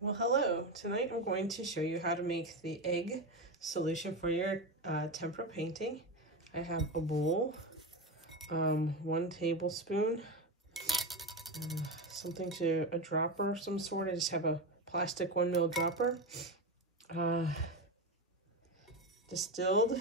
Well, hello. Tonight I'm going to show you how to make the egg solution for your uh, tempera painting. I have a bowl, um, one tablespoon, uh, something to a dropper of some sort. I just have a plastic one mil dropper, uh, distilled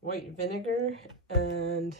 white vinegar, and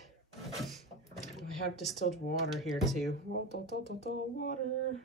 I have distilled water here too. Water.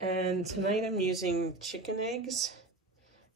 And tonight I'm using chicken eggs.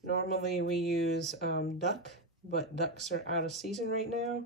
Normally we use um, duck, but ducks are out of season right now.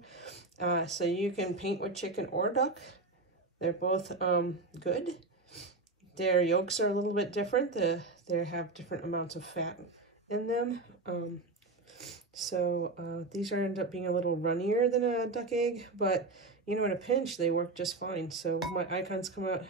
Uh, so you can paint with chicken or duck. They're both um, good. Their yolks are a little bit different. The, they have different amounts of fat in them. Um, so uh, these are end up being a little runnier than a duck egg, but you know, in a pinch, they work just fine. So my icons come out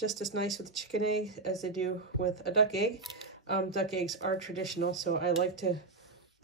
just as nice with chicken egg as they do with a duck egg. Um, duck eggs are traditional, so I like to,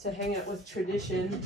to hang out with tradition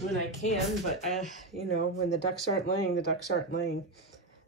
when I can, but uh, you know, when the ducks aren't laying, the ducks aren't laying.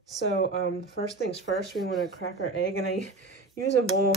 So um, first things first, we want to crack our egg, and I use a bowl.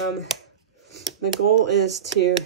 Um, the goal is to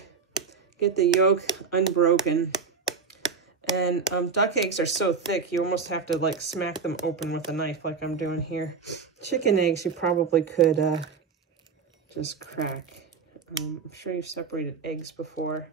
get the yolk unbroken. And um, duck eggs are so thick, you almost have to like smack them open with a knife like I'm doing here. Chicken eggs, you probably could uh, just crack. Um, I'm sure you've separated eggs before.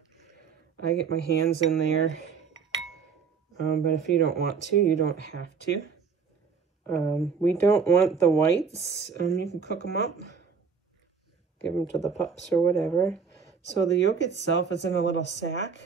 I get my hands in there. Um, but if you don't want to, you don't have to. Um, we don't want the whites. Um, you can cook them up. Give them to the pups or whatever. So the yolk itself is in a little sack.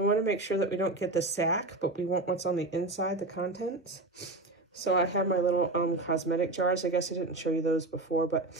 We want to make sure that we don't get the sack, but we want what's on the inside, the contents. So I have my little um, cosmetic jars. I guess I didn't show you those before, but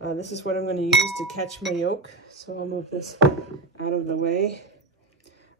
uh, this is what I'm going to use to catch my yolk. So I'll move this out of the way.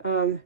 Um,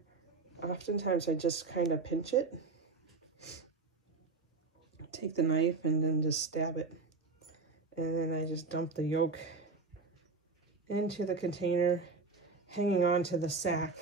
oftentimes I just kind of pinch it. Take the knife and then just stab it. And then I just dump the yolk into the container, hanging on to the sack.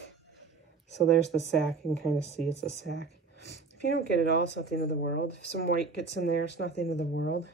So there's the sack. You can kind of see it's a sack. If you don't get it all, it's not the end of the world. If some white gets in there, it's not the end of the world.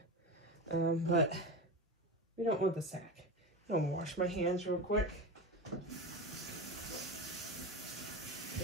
Um, but we don't want the sack. I'm going to wash my hands real quick.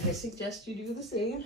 I suggest you do the same.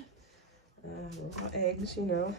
Uh, raw eggs, you know.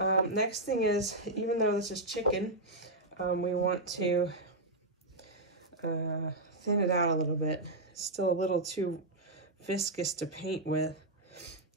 Um, next thing is, even though this is chicken, um, we want to uh, thin it out a little bit. It's still a little too viscous to paint with.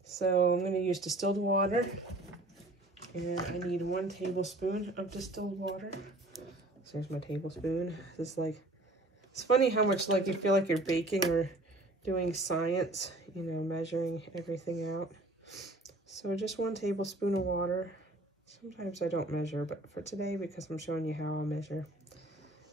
So I'm going to use distilled water. And I need one tablespoon of distilled water. So here's my tablespoon. This is like, it's funny how much like you feel like you're baking or doing science, you know, measuring everything out. So just one tablespoon of water. Sometimes I don't measure, but for today, because I'm showing you how I'll measure,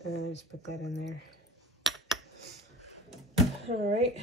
and I just put that in there. All right.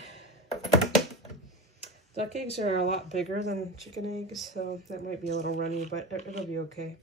Duck eggs are a lot bigger than chicken eggs, so that might be a little runny, but it'll be okay.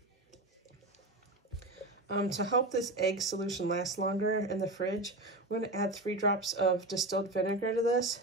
Um, to help this egg solution last longer in the fridge, we're going to add three drops of distilled vinegar to this.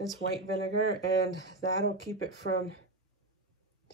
It's white vinegar, and that'll keep it from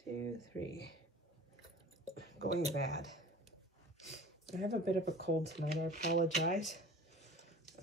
two, three, going bad. I have a bit of a cold tonight, I apologize.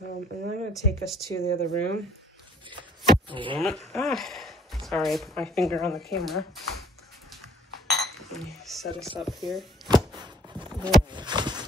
Um, and I'm going to take us to the other room. Ah, sorry, I put my finger on the camera. Let me set us up here.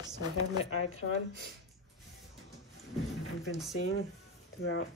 So I have my icon we've been seeing throughout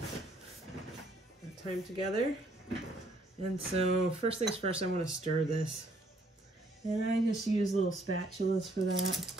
our time together. And so first things first, I want to stir this. And I just use little spatulas for that.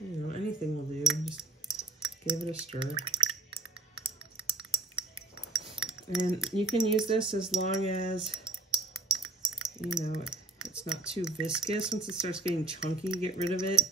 You know, anything will do. Just give it a stir. And you can use this as long as, you know, it's not too viscous. Once it starts getting chunky, get rid of it.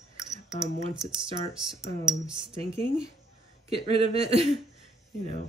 Um, once it starts um, stinking, get rid of it. you know,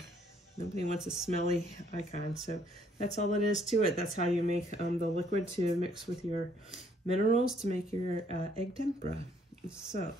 nobody wants a smelly icon. So that's all it is to it. That's how you make um, the liquid to mix with your minerals to make your uh, egg tempera. So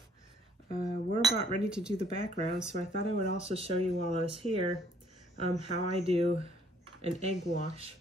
uh, we're about ready to do the background. So I thought I would also show you while I was here um, how I do an egg wash.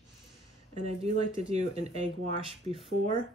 And I do like to do an egg wash before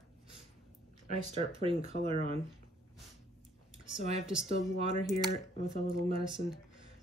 I start putting color on. So I have distilled water here with a little medicine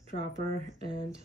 dropper and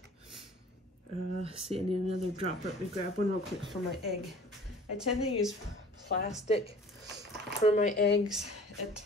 uh, see I need another dropper. Let me grab one real quick for my egg. I tend to use plastic for my eggs. It's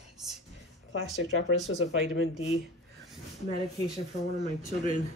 plastic dropper. This was a vitamin D medication for one of my children.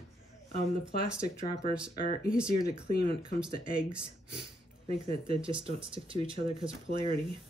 Um, the plastic droppers are easier to clean when it comes to eggs. I think that they just don't stick to each other because of polarity.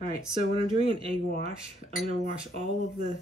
All right, so when I'm doing an egg wash, I'm gonna wash all of the,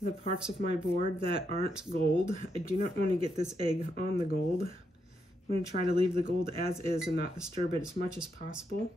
the parts of my board that aren't gold. I do not wanna get this egg on the gold. I'm gonna try to leave the gold as is and not disturb it as much as possible.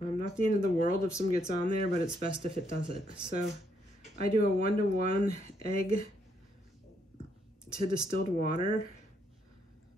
Um, not the end of the world if some gets on there, but it's best if it doesn't. So I do a one-to-one -one egg to distilled water.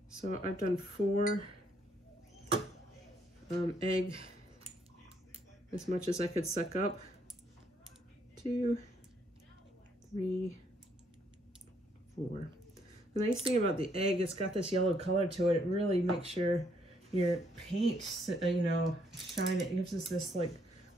So I've done four um, egg as much as I could suck up. Two, three, four. The nice thing about the egg, it's got this yellow color to it. It really makes sure your paint, uh, you know, shine. It gives us this like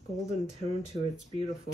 golden tone to it. It's beautiful.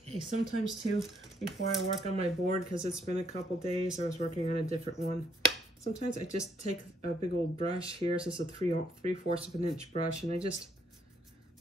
Okay, sometimes too, before I work on my board, because it's been a couple days, I was working on a different one. Sometimes I just take a big old brush here. This is a three, three fourths of an inch brush, and I just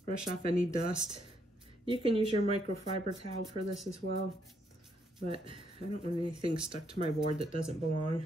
brush off any dust. You can use your microfiber towel for this as well, but I don't want anything stuck to my board that doesn't belong.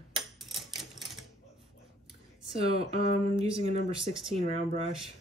So um, I'm using a number 16 round brush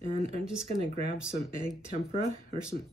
and I'm just gonna grab some egg tempera or some,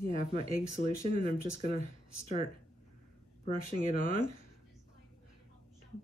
yeah, my egg solution and I'm just gonna start brushing it on,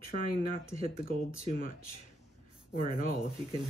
trying not to hit the gold too much or at all if you can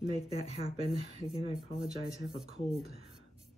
make that happen. Again, I apologize, I have a cold.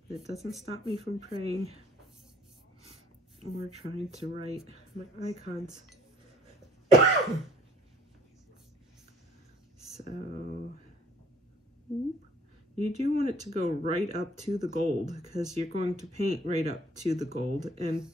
But it doesn't stop me from praying or trying to write my icons. so, you do want it to go right up to the gold because you're going to paint right up to the gold and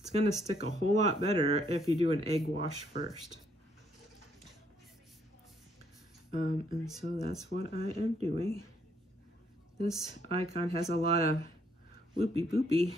it's going to stick a whole lot better if you do an egg wash first. Um, and so that's what I am doing. This icon has a lot of whoopy boopy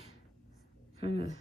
kind of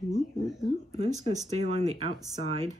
whoop, whoop, whoop. I'm just going to stay along the outside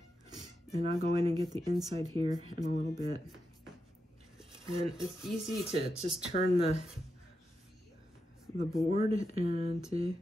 and I'll go in and get the inside here in a little bit. And it's easy to just turn the the board and to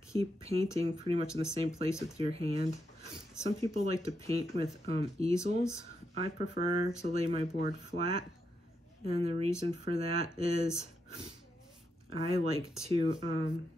keep painting pretty much in the same place with your hand. Some people like to paint with um, easels. I prefer to lay my board flat. And the reason for that is I like to um,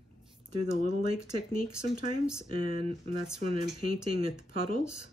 do the little lake technique sometimes. And that's when I'm painting at the puddles,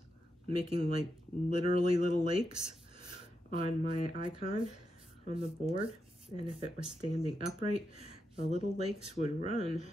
making like literally little lakes on my icon on the board. And if it was standing upright, the little lakes would run.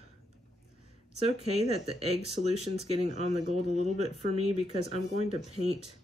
It's okay that the egg solution's getting on the gold a little bit for me because I'm going to paint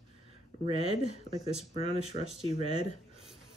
red, like this brownish rusty red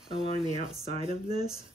along the outside of this.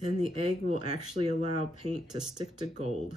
And the egg will actually allow paint to stick to gold.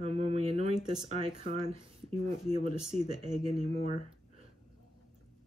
Um, when we anoint this icon, you won't be able to see the egg anymore.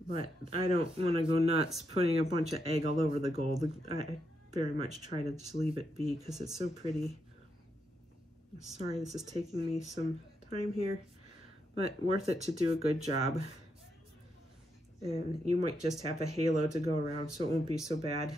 But I don't want to go nuts putting a bunch of egg all over the gold. I very much try to just leave it be because it's so pretty. Sorry, this is taking me some time here but worth it to do a good job. And you might just have a halo to go around, so it won't be so bad.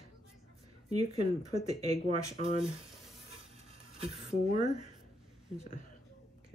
You can put the egg wash on before.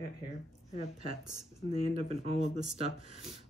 Cat here. I have pets, and they end up in all of this stuff.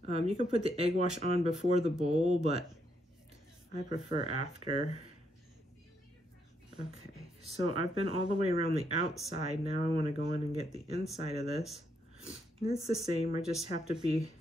Um, you can put the egg wash on before the bole, but I prefer after. Okay, so I've been all the way around the outside. Now I want to go in and get the inside of this. And it's the same, I just have to be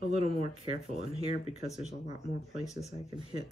a little more careful in here because there's a lot more places I can hit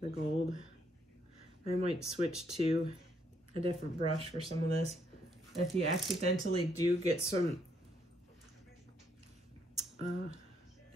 the gold. I might switch to a different brush for some of this. If you accidentally do get some uh,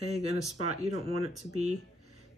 egg in a spot you don't want it to be,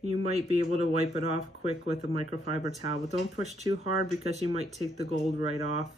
you might be able to wipe it off quick with a microfiber towel, but don't push too hard because you might take the gold right off.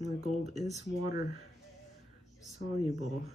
The gold is water soluble.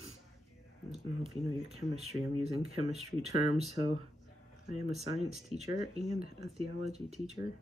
I don't know if you know your chemistry. I'm using chemistry terms, so I am a science teacher and a theology teacher.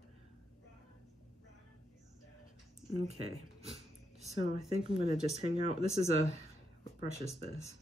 Okay, so I think I'm gonna just hang out. This is a, what brush is this?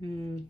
Hmm.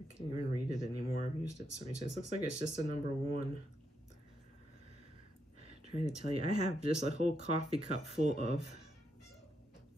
I can't even read it anymore. I've used it so many times. Looks like it's just a number one. I'm trying to tell you, I have just a whole coffee cup full of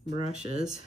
brushes.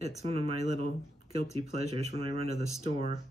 It's one of my little guilty pleasures when I run to the store.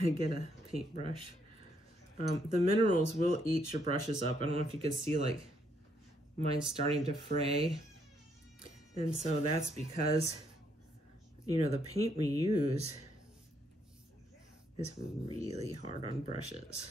I get a paintbrush. Um, the minerals will eat your brushes up. I don't know if you can see like mine's starting to fray. And so that's because, you know, the paint we use is really hard on brushes.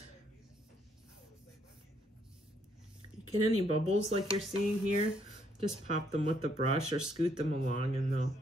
Get any bubbles like you're seeing here, just pop them with the brush or scoot them along and they'll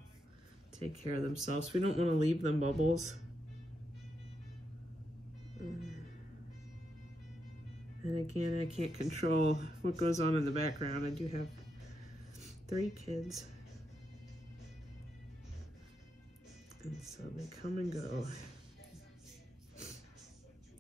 take care of themselves. We don't want to leave them bubbles. And again, I can't control what goes on in the background. I do have three kids. And so they come and go.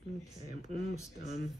Okay, I'm almost done.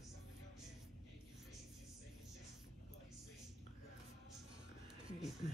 All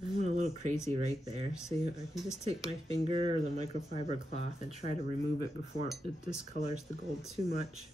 I went a little crazy right there. See, I can just take my finger or the microfiber cloth and try to remove it before it discolors the gold too much.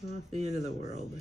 Not the end of the world.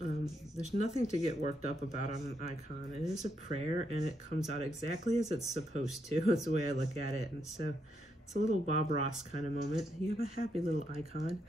Um, there's nothing to get worked up about on an icon. It is a prayer and it comes out exactly as it's supposed to. That's the way I look at it. And so it's a little Bob Ross kind of moment. You have a happy little icon,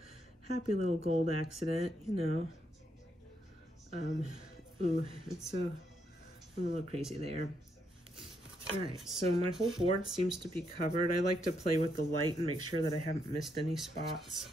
happy little gold accident, you know. Um, ooh, it's so, a little crazy there. All right, so my whole board seems to be covered. I like to play with the light and make sure that I haven't missed any spots.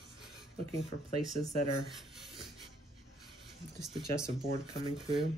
Looking for places that are just the gesso board coming through.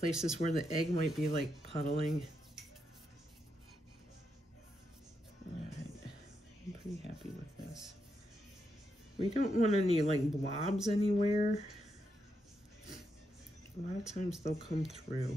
Places where the egg might be like puddling. Alright, I'm pretty happy with this. We don't want any like blobs anywhere. A lot of times they'll come through.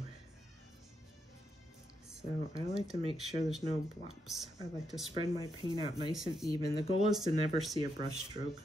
So I like to make sure there's no blobs. I like to spread my paint out nice and even. The goal is to never see a brush stroke.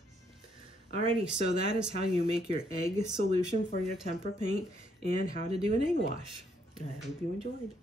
Alrighty, so that is how you make your egg solution for your tempera paint and how to do an egg wash. I hope you enjoyed.